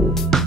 Bye.